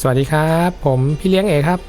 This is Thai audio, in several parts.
สวัสดีครับ ผมพี่เลี้ยงเอกครับ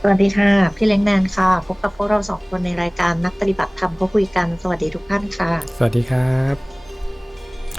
สวัสดีค่ะ พี่เล้งแนนค่ะ พบกับพวกเราสองคนในรายการนักปฏิบัติธรรมเขาคุยกัน สวัสดีทุกท่านค่ะ สวัสดีครับ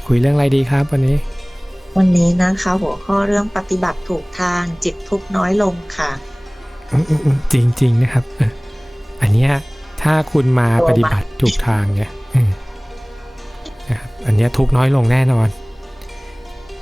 คุยเรื่องอะไรดีครับวันนี้ วันนี้นะคะ หัวข้อเรื่องปฏิบัติถูกทางจิตทุกข์น้อยลงค่ะจริงจริง ๆ นะครับเอออันเนี้ยถ้าคุณมาปฏิบัติถูกทางเนี่ยเออนะครับอันเนี้ยทุกข์น้อยลงแน่นอน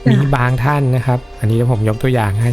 มีบางท่านนะครับ อันนี้ผมยกตัวอย่างให้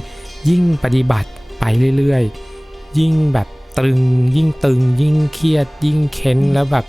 ยิ่งปฏิบัติไปเรื่อยๆ ยิ่งแบบตรึง ยิ่งตึง ยิ่งเครียด ยิ่งเค้นแล้วแบบ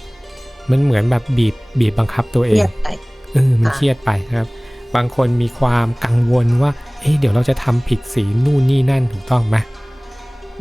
มันเหมือนแบบบีบบีบบังคับตัวเคเอรียงดไปเออมันค่ะเครียดไปนะครับ บางคนมีความกังวลว่า เอ๊ะเดี๋ยวเราจะทำผิดศีลนู่นนี่นั่นถูกต้องไหม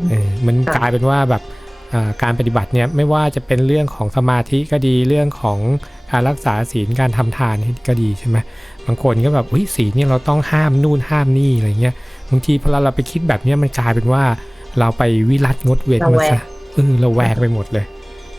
เออมันกลายเป็นว่าแบบอ่า การปฏิบัติเนี่ยไม่ว่าจะเป็นเรื่องของสมาธิก็ดีเรื่องของการรักษาศีลการทำทานก็ดีใช่ไหมบางคนก็แบบอุ้ยศีลเนี่ยเราต้องห้ามนู่นห้ามนี่อะไรเงี้ยบางทีพอเราเราไปคิดแบบเนี้ยมันกลายเป็นว่าเราไปวิรัตงดเว้นมันซะเออเราแวกไปหมดเลย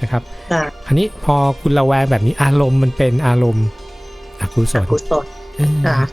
นะครับค่ะอันนี้พอคุณระแวงแบบนี้อารมณ์มันเป็นอารมณ์อกุศอลกุศลเออค่ะ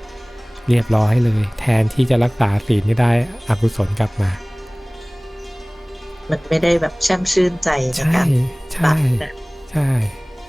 เรียบร้อยเลย แทนที่จะรักษาศีลก็ได้อกุศลกลับมา มันไม่ได้แบบแช่มชื่นใจในใช่การใช่ปฏิบัตินะใช่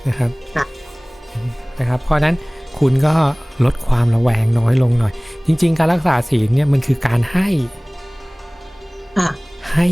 นะครับค่ะนะครับ เพราะฉะนั้นคุณก็ลดความระแวงน้อยลงหน่อย จริง ๆ การรักษาศีลเนี่ยมันคือการให้ค่ะให้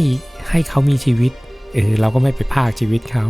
ให้เขามีชีวิตเออเราก็ไม่ไปพากชีวิตเขา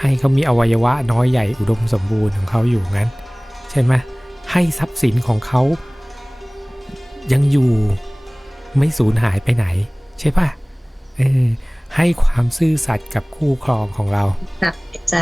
ให้เขามีอวัยวะน้อยใหญ่อุดมสมบูรณ์ของเขาอยู่งั้น ใช่ไหมให้ทรัพย์สินของเขา ยังอยู่ไม่สูญหายไปไหน ใช่ปะเออ ให้ความซื่อสัตย์กับคู่ครองของเราหนักใจ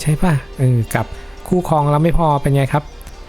ใช่ปะเออกับคู่ครองเราไม่พอเป็นไงครับ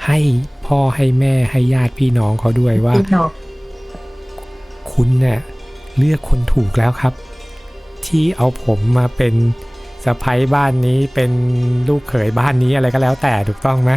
ให้พ่อให้แม่ให้ญาติพี่น้องเขาด้วยว่าพี่น้องคุณเนี่ยเลือกคนถูกแล้วครับ ที่เอาผมมาเป็นสะพ้ยบ้านนี้เป็นลูกเขยบ้านนี้อะไรก็แล้วแต่ถูกต้องไหม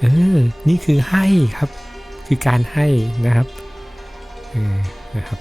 เออนี่คือให้ครับ คือการให้นะครับเออนะครับ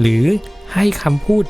หรือให้คำพูด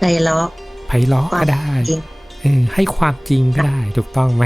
ใจเลาะไพเราะก็ได้จริงเออให้ความจริงก็ได้ถูกต้องไหม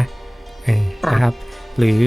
เออค่ะนะครับ หรือ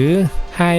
ให้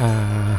อ่า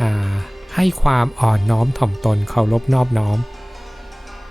อ่าให้ความอ่อนน้อมถ่อมตนเคารพนอบน้อม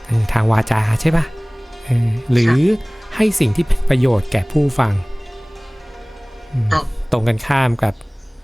เออทางวาจาใช่ปะเออหรือให้สิ่งที่เป็นประโยชน์แก่ผู้ฟังอืมค่ะตรงกันข้ามกับ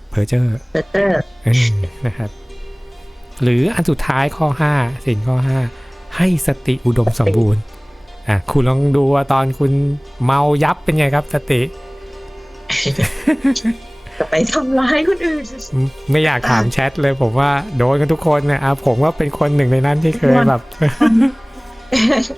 เพอเจอร์เตอร์เตอร์เออนะครับ หรืออันสุดท้ายข้อ5สิ่งข้อ5 ให้สติอุดมสมบูรณ์อะคุณลองดูว่าตอนคุณเมายับเป็นไงครับ สติจะไปทำร้ายคนอื่น ไม่ไม่อยากถามแชทเลยผมว่าโดนกันทุกคนนะอะผมก็เป็นคนหนึ่งในนั้นที่เคยแบบ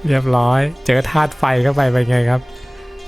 เรียบร้อย เจอธาตุไฟเข้าไปเป็นไงครับ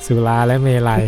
สุราและเมลัย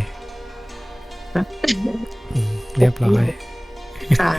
อืมเรียบร้อยค่ะ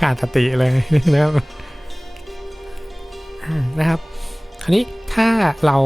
ขาดสติเลยนะครับอ่า นะครับคราวนี้ถ้าเรา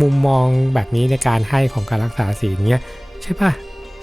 มุมมองแบบนี้ในการให้ของการรักษาศีลเนี้ยใช่ป่ะ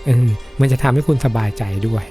เออมันจะทำให้คุณสบายใจด้วย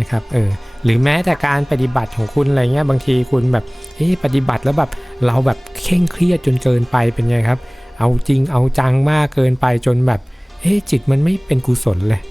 นะครับเออหรือแม้แต่การปฏิบัติของคุณอะไรเงี้ยบางทีคุณแบบเอ๊ะปฏิบัติแล้วแบบเราแบบเคร่งเครียดจนเกินไปเป็นไงครับ เอาจริงเอาจังมากเกินไปจนแบบเอ๊ะจิตมันไม่เป็นกุศลเลย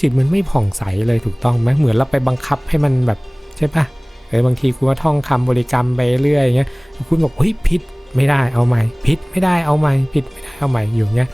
จิตมันไม่ผ่องใสเลยถูกต้องไหมเหมือนเราไปบังคับให้มันแบบใช่ป่ะ เออบางทีคุณว่าท่องคำบริกรรมไปเรื่อยอย่างเงี้ยคุณบอกเฮ้ยผิดไม่ได้เอาใหม่ผิดไม่ได้เอาใหม่ผิดไม่ได้เอาใหม่อยู่เงี้ย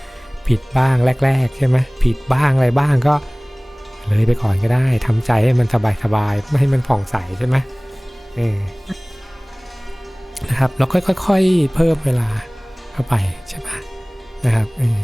ผิดบ้างแรก ๆ ใช่ไหมผิดบ้างอะไรบ้างก็เลยไปก่อนก็ได้ทำใจให้มันสบายๆไม่ให้มันผ่องใสใช่ไหมเออนะครับแล้วค่อยๆเพิ่มเวลาเข้าไปใช่ปะนะครับเออ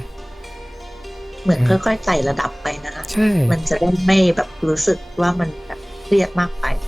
เหมือนค่อยๆไต่ระดับไปนะคะใช่มันจะได้ไม่แบบรู้สึกว่ามันแบบเครียดมากไปอื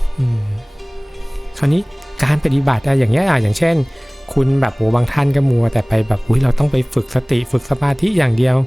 มค ราวนี้การปฏิบัติอะอย่างเงี้ยอะอย่างเช่น คุณแบบโหบางท่านก็มัว แต่ไปแบบอุ้ยเราต้องไปฝึกสติฝึกสมาธิอย่างเดียว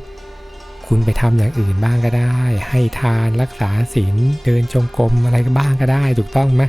คุณไปทำอย่างอื่นบ้างก็ได้ ให้ทานรักษาศีลเดินจงกรมอะไรบ้างก็ได้ ถูกต้องไหม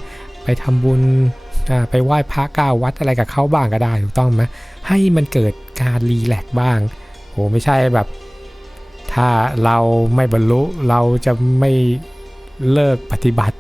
ไปทำบุญไปไหว้พระก้าวัดอะไรกับเขาบ้างก็ได้ถูกต้องไหมให้มันเกิดการรีแลกซ์บ้างโหไม่ใช่แบบ ถ้าเราไม่บรรลุเราจะไม่เลิกปฏิบัติ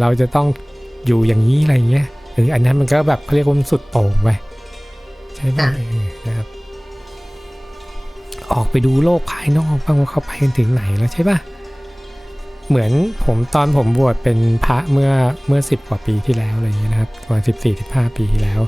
เราจะต้อง อยู่อย่างนี้อะไรเงี้ยเอออันนั้นมันก็แบบเขาเรียกว่ามันสุดโต่งไปใช่ไหมค่ะเออนะครับ ออกไปดูโลกภายนอกบ้างว่าเขาไปกันถึงไหนแล้วใช่ป่ะเหมือนผมตอนผมบวชเป็นพระเมื่อเมื่อสิบกว่าปีที่แล้วอะไรอย่างเงี้ยนะครับประมาณสิบสี่สิบห้าปีที่แล้ว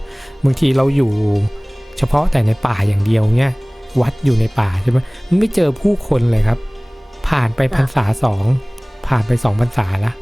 บางทีเราอยู่เฉพาะแต่ในป่าอย่างเดียวเนี่ยวัดอยู่ในป่าใช่ไหมมันไม่เจอผู้คนเลยครับ ผ่านไปพรรษาสองผ่านไปสองพรรษาละ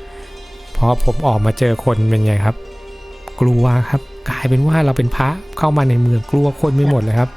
พอผมออกมาเจอคนเป็นไงครับ กลัวครับ กลายเป็นว่าเราเป็นพระเข้ามาในเมืองกลัวคนไม่หมดเลยครับ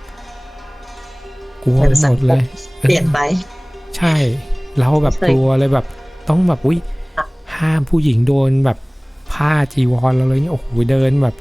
กลัวเหมือนไปหสัมงดคเลมยเปลี่ยนไป ใช่ เราแบบเคยกลัวเลยแบบ ต้องแบบอุ้ยค่ะห้ามผู้หญิงโดนแบบผ้าจีวรเราเลยเนี่ยโอ้โหเดินแบบ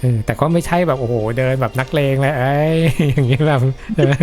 เออแต่ก็ไม่ใช่แบบโอ้โหเดินแบบนักเลงเลยเอ้ยอย่างนี้แบบเออ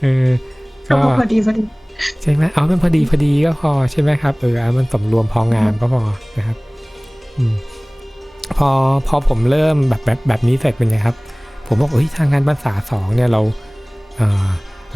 เออก็ก็พอดีพอดี ใช่ไหมเอามันพอดีพอดีก็พอใช่ไหมครับเออเอามันสมรวมพองามก็พอนะครับอพอพอผมเริ่มแบบแบบแบบนี้เสร็จเป็นไงครับ ผมบอกเฮ้ยทางงานภาษาสองเนี่ยเราเออ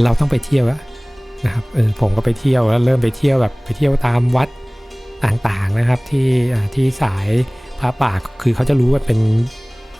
เราต้องไปเที่ยวแล้วนะครับเออผมก็ไปเที่ยวแล้วเริ่มไปเที่ยวแบบไปเที่ยวตามวัดต่างๆนะครับ ที่ที่สายพระป่าคือเขาจะรู้ว่าเป็น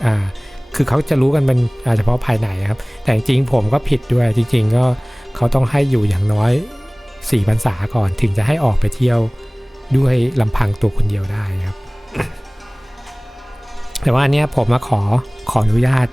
อ่าคือเขาจะรู้กันเป็นอ่าเฉพาะภายในครับ แต่จริงผมก็ผิดด้วยจริง ๆ ก็เขาต้องให้อยู่อย่างน้อย สี่พรรษาก่อนถึงจะให้ออกไปเที่ยวด้วยลำพังตัวคนเดียวได้ครับ แต่ว่าเนี้ยผมมาขอขออนุญาต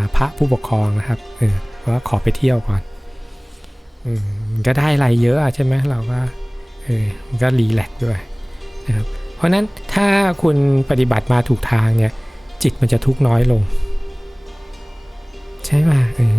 าพระผู้ปกครองนะครับเออว่าขอไปเที่ยวก่อนอก็ได้อะไรเยอะอะใช่ไหมเราก็เออก็รีแลกซ์ด้วยนะครับเพราะนั้นถ้าคุณปฏิบัติมาถูกทางเนี่ย จิตมันจะทุกข์น้อยลง ใช่ป่ะเออ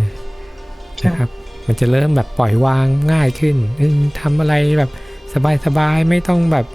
นะครับ มันจะเริ่มแบบปล่อยวางง่ายขึ้นเออทำอะไรแบบสบายๆไม่ต้องแบบ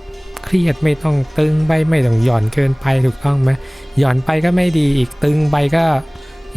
เครียดไม่ต้องตึงไปไม่ต้องหย่อนเกินไปถูกต้องไหมหย่อนไปก็ไม่ดีอีกตึงไปก็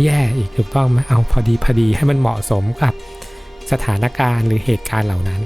แย่อีกถูกต้องไหมเอาพอดีพอดีให้มันเหมาะสมกับสถานการณ์หรือเหตุการณ์เหล่านั้น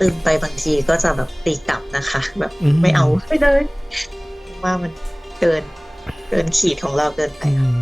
ตื่นไปบางทีก็จะแบบตีกลับนะคะ แบบอืมไม่เอาไม่เลยว่ามันเกินเกินขีดของเราเกินไปอืม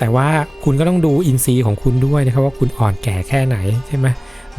แต่ว่าคุณก็ต้องดูอินทรีย์ของคุณด้วยนะครับว่าคุณอ่อนแก่แค่ไหนใช่ไหม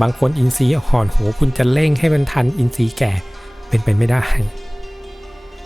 บางคนอินทรีย์อ่อนโหคุณจะเร่งให้มันทันอินทรีย์แก่เป็นไปไม่ได้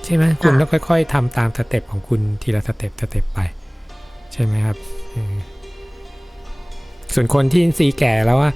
ใช่ไหมคุณต้องค่อย ๆทำตามสเต็ปของคุณทีละสเต็ปสเต็ปไป ใช่ไหมครับอืมส่วนคนที่อินทรีย์แก่แล้วว่า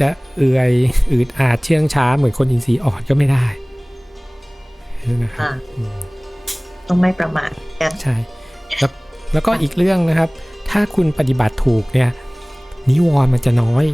จะเอื่อยอืดอาดเชื่องช้า เหมือนคนอินทรีย์อ่อนก็ไม่ได้นะครับอ่าอืมต้องไม่ประมาทกันใช่แล้วแล้วก็อีกเรื่องนะครับ ถ้าคุณปฏิบัติถูกเนี่ยนิวรณ์มันจะน้อย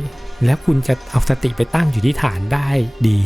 แล้วคุณจะเอาสติไปตั้งอยู่ที่ฐานได้ดี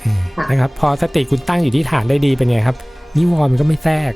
เออนะครับ พอสติคุณตั้งอยู่ที่ฐานได้ดีเป็นไงครับ นิวรณ์มันก็ไม่แทรก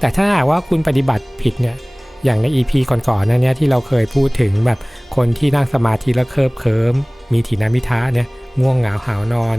แต่ถ้าหากว่าคุณปฏิบัติผิดเนี่ยอย่างใน EP ก่อนๆนั่นเนี่ยที่เราเคยพูดถึงแบบคนที่นั่งสมาธิแล้วเคิบเคิมมีถีนามิทะเนี่ยง่วงเหงาหาวนอน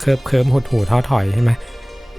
เคิบเคิมหดหูท้อถอยใช่ไหม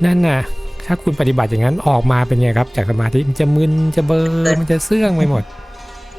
นั่นน่ะ ถ้าคุณปฏิบัติอย่างนั้นออกมาเป็นไงครับ จากสมาธิมันจะมึนจะเบลอมันจะเสื่องไปหมด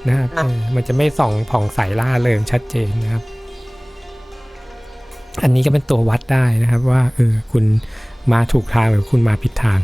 นะครับเออมันจะไม่ส่องผ่องใสล่าเริงชัดเจนนะครับ อันนี้ก็เป็นตัววัดได้นะครับ ว่าเออคุณมาถูกทางหรือคุณมาผิดทาง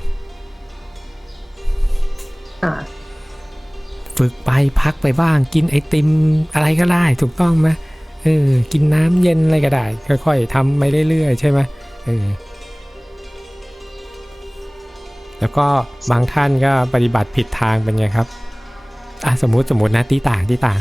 อ่าฝึกไปพักไปบ้าง กินไอติมอะไรก็ได้ ถูกต้องไหมเออ กินน้ำเย็นอะไรก็ได้ ค่อยๆทำไปเรื่อยๆใช่ไหมเออ แล้วก็บางท่านก็ปฏิบัติผิดทางเป็นไงครับอะสมมติสมมตินะที่ต่างที่ต่าง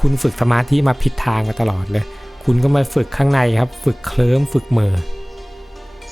คุณฝึกสมาธิมาผิดทางมาตลอดเลย คุณก็มาฝึกข้างในครับ ฝึกเคลิ้มฝึกเหมอ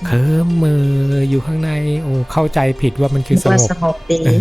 เคลิ้มเหมออยู่ข้างในโอ้เข้าใจผิดว่ามันคือสว่างบสงบดีเออ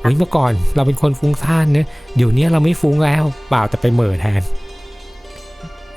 เฮ้ยเมื่อก่อนเราเป็นคนฟุ้งซ่านเนะเดี๋ยวนี้เราไม่ฟุ้งแล้วเปล่าแต่ไปเหม่อแทน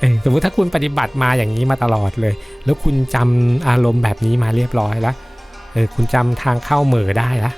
เออสมมติถ้าคุณปฏิบัติมาอย่างนี้มาตลอดเลย แล้วคุณจำอารมณ์แบบนี้มาเรียบร้อยแล้ว เออคุณจำทางเข้าเหม่อได้ละ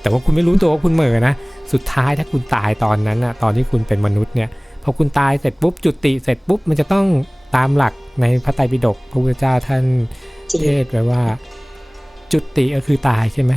แต่ว่าคุณไม่รู้ตัวว่าคุณเหม่อนะ สุดท้ายถ้าคุณตายตอนนั้นอะตอนที่คุณเป็นมนุษย์เนี่ยพอคุณตายเสร็จปุ๊บจุติเสร็จปุ๊บมันจะต้องตามหลักในพระไตรปิฎกพระพุทธเจ้าท่านเทศไว้ว่า จุติก็คือตายใช่ไหม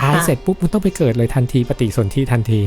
ตายเสร็จปุ๊บมันต้องไปเกิดเลยทันทีปฏิสนธิทันที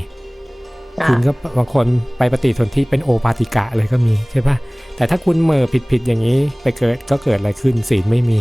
คุณก็บางคนไปปฏิสนธิเป็นโอปาติกะเลยก็มีใช่ปะแต่ถ้าคุณเหม่อผิดๆอย่างนี้ไปเกิดก็เกิดอะไรขึ้นศีลไม่มี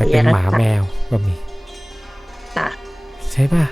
ไปเป็นหมาแมวก็มีค่ะใช่ปะ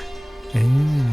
อืม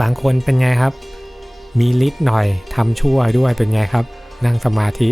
บางคนเป็นไงครับ มีฤทธิ์หน่อยทำชั่วด้วยเป็นไงครับ นั่งสมาธิ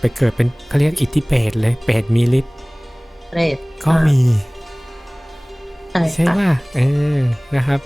ไปเกิดเป็นเขาเรียกอิทธิเปรตเลยเปรตมีฤทธิ์เรศก็มีใช่ใช่ค่ะป่ะเออนะครับ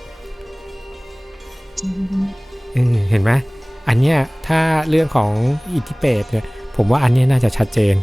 อืมเออเห็นไหมอันเนี้ยถ้าเรื่องของอิทธิเปตเนี่ย ผมว่าอันเนี้ยน่าจะชัดเจน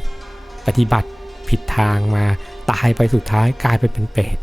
ปฏิบัติ ผิดทางมาตายไปสุดท้ายกลายไปเป็นเปรต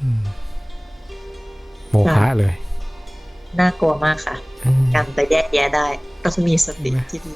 อืมโมฆะเลย น่ากลัวมากค่ะอืมการจะแยกแยะได้ก็จะมีสติที่ดี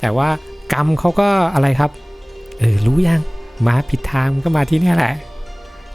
แต่ว่ากรรมเขาก็อะไรครับ เออรู้ยังมาผิดทางมันก็มาที่เนี่ยแหละ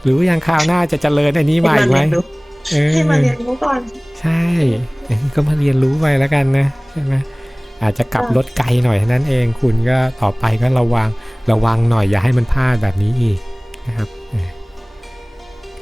รู้ยังคราวหน้าจะเจริญอันนี้มาอีกไหมให้มาเรียนรู้เออให้มาเรียนรู้ก่อน ใช่เออก็มาเรียนรู้ไปแล้วกันนะใช่ไหม อาจจะกลับรถไกลหน่อยเท่านั้นเองคุณก็ต่อไปก็ระวังระวังหน่อยอย่าให้มันพลาดแบบนี้อีกนะครับเออ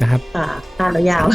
นะครับค่ะพลาดแล้วยาว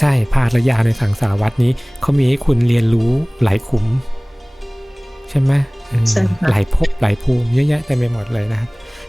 ใช่พลาดระยะในสังสารวัตนี้เขามีให้คุณเรียนรู้หลายขุม ใช่ไหมเออใช่ค่ะหลายภพหลายภูมิเยอะแยะเต็มไปหมดเลยนะครับ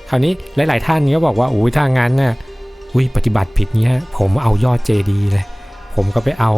คราวนี้หลาย ๆ ท่านก็บอกว่าอุ้ยถ้างั้นน่ะอุ้ยปฏิบัติผิดเนี้ย ผมเอายอดเจดีย์เลย ผมก็ไปเอา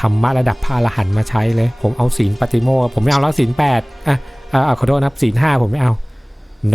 ธรรมะระดับพระอรหันต์มาใช้เลย ผมเอาศีลปฏิโมกข์ผมไม่เอาแล้วศีลแปดอะอะอะขอโทษนะครับศีลห้าผมไม่เอา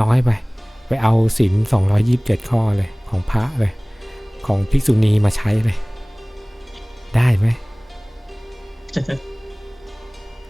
น้อยไป ไปเอาศีลสองร้อยี่สิบเจ็ดข้อเลยของพระเลย ของภิกษุณีมาใช้เลย ได้ไหม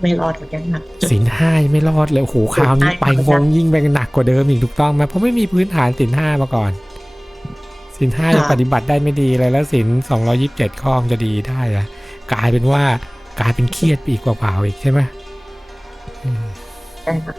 ไม่รอดเหมือนกันค่ะสินห้ายังไม่รอดเลยโอ้โหคราวนี้ไปงงยิ่งไปหนักกว่าเดิมอีกถูกต้องไหมเพราะไม่มีพื้นฐานสินห้ามาก่อนสินห้ายังปฏิบัติได้ไม่ดีเลยแล้วสินสองรอยิบเจ็ดข้อมนจะดีได้อะ กลายเป็นว่ากลายเป็นเครียดไปอีกกว่าเปล่าอีกใช่ไหมอืมใช่ค่ะ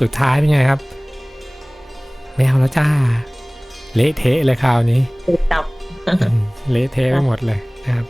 สุดท้ายเป็นไงครับไม่เอาแล้วจ้า เละเทะเลยคราวนี้เด็กตับอืมเละเทะไปหมดเลยนะครับ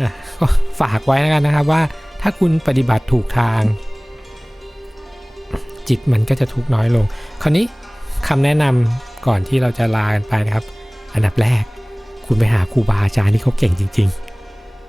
อะก็ฝากไว้แล้วกันนะครับว่าถ้าคุณปฏิบัติถูกทาง จิตมันก็จะทุกข์น้อยลง คราวนี้คำแนะนำก่อนที่เราจะลากันไปนะครับ อันดับแรก คุณไปหาครูบาอาจารย์ที่เขาเก่งจริง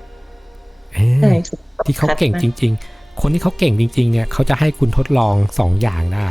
ๆเออใช่ค่ะที่เขาเก่งจริง ๆ คนที่เขาเก่งจริง ๆ เนี่ยเขาจะให้คุณทดลองสองอย่างได้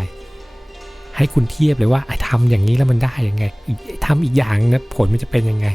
ให้คุณเทียบเลยว่าไอ้ทำอย่างนี้แล้วมันได้ยังไงอีกทำอีกอย่างนะผลมันจะเป็นยังไง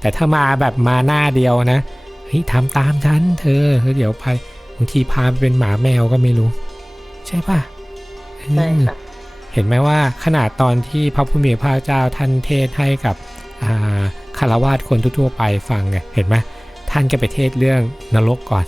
แต่ถ้ามาแบบมาหน้าเดียวนะเฮ้ยทำตามฉันเธอเดี๋ยวไปบางทีพาไปเป็นหมาแมวก็ไม่รู้ ใช่ป่ะเออใช่ค่ะเห็นไหมว่าขนาดตอนที่พระผู้มีพระภาคเจ้าท่านเทศให้กับอ่า คารวาสคนทั่วๆไปฟังไงเห็นไหมท่านก็ไปเทศเรื่องนรกก่อน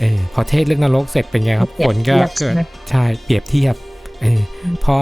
เออพอเทศเรื่องนรกเสร็จเป็นไงครับเปรีผยบลก็เทียบเกิดใช่ไหมใช่เปรียบเทียบเออพอ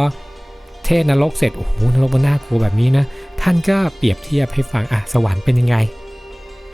เทศนรกเสร็จโอ้โหนรกมันน่ากลัวแบบนี้นะท่านก็เปรียบเทียบให้ฟังอะสวรรค์เป็นยังไง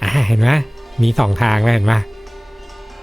อ่าเห็นไหมมีสองทางแล้วเห็นไหม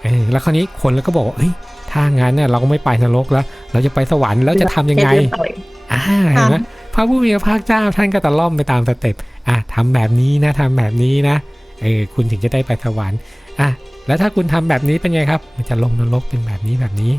เออแล้วคราวนี้คนแล้วก็บอกว่าเฮ้ยถ้างั้นเนี่ยเราก็ไม่ไปนรกแล้ว เราจะไปสวรรค์แล้วจะทำยังไงเรีนต่ออีกอ่าเห็นไหม พระผู้มีพระภาคเจ้าท่านก็ตะล่อมไปตามสเต็ปอะทำแบบนี้นะทำแบบนี้นะเออคุณถึงจะได้ไปสวรรค์อะแล้วถ้าคุณทำแบบนี้เป็นไงครับ มันจะลงนรกเป็นแบบนี้แบบนี้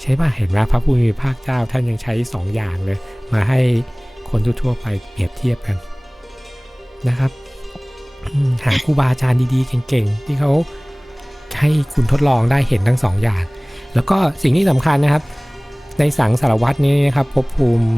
ใช่ป่ะเห็นไหมพระผู้มีพระภาคเจ้าท่านยังใช้สองอย่างเลย มาให้คนทั่วไปเปรียบเทียบกันนะครับหาครูบาอาจารย์ดีๆเก่งๆ ที่เขาให้คุณทดลองได้เห็นทั้งสองอย่าง แล้วก็สิ่งที่สำคัญนะครับ ในสังสารวัตรนี้นะครับภพภูมิ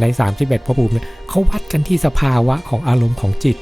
ใน 31ภพภูมิเนี่ยเขาวัดกันที่สภาวะของอารมณ์ของจิต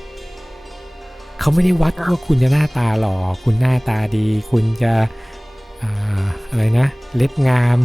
เขาไม่ได้วัดว่าคุณจะหน้าตาหล่อ คุณหน้าตาดี คุณจะอ่าอะไรนะ เล็บงาม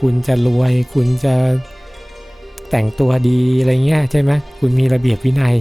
คุณจะรวย คุณจะแต่งตัวดีอะไรเงี้ยใช่ไหมคุณมีระเบียบวินัย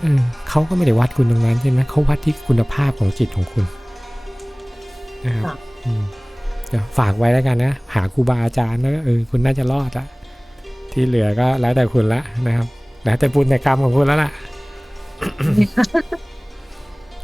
เออเขาก็ไม่ได้วัดคุณตรงนั้นใช่ไหมเขาวัดที่คุณภาพของจิตของคุณนะครับอืมเดี๋ยวฝากไว้แล้วกันนะ หาครูบาอาจารย์แล้วก็เออคุณน่าจะรอดอะ ที่เหลือก็แล้วแต่คุณละนะครับ แล้วแต่บุญแต่กรรมของคุณแล้วล่ะ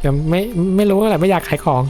ยังไม่ไม่รู้แหละไม่อยากขายของ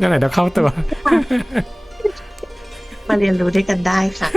นั่นแหละเดี๋ยวเข้าตัว มาเรียนรู้ด้วยกันได้ค่ะ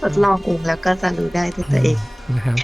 ทดลองเองแล้วก็จะรู้ได้ด้วยตัวเองนะครับ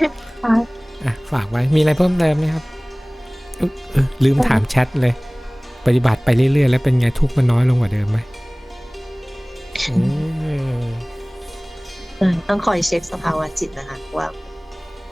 ค่ะอะฝากไว้มีอะไรเพิ่มเติมไหมครับเอ้ยเออลืมถามแชทเลย ปฏิบัติไปเรื่อยๆแล้วเป็นไงทุกข์มันน้อยลงกว่าเดิมไหมอืมใช่ ต้องคอยเช็คสภาวะจิตนะคะ ว่า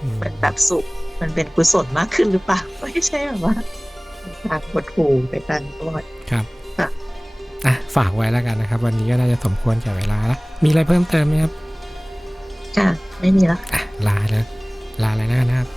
อืมมันแบบสุขมันเป็นกุศลมากขึ้นหรือเปล่าไม่ใช่แบบว่าทางหดหูไปกันตลอดครับค่ะอะฝากไว้แล้วกันนะครับ วันนี้ก็น่าจะสมควรแก่เวลาแล้วมีอะไรเพิ่มเติมไหมครับค่ะไม่มีแล้วอะลาแล้วลาอะไรแล้วกันนะครับ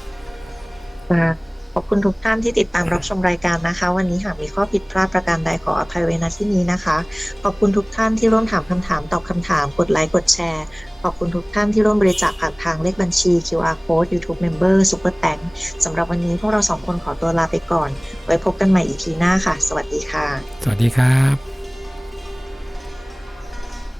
มาข ออบคุณทุกท่านที่ติดตามรับชมรายการนะคะ วันนี้หากมีข้อผิดพลาดประการใดขออภัยไว้ณที่นี้นะคะ ขอบคุณทุกท่านที่ร่วมถามคำถามตอบคำถามกดไลค์กดแชร์ ขอบคุณทุกท่านที่ร่วมบริจาคผ่านทางเลขบัญชี QR Code YouTube Member Super t a n k สำหรับวันนี้พวกเราสองคนขอตัวลาไปก่อน ไว้พบกันใหม่อีพีหน้าค่ะ สวัสดีค่ะ สวัสดีครับ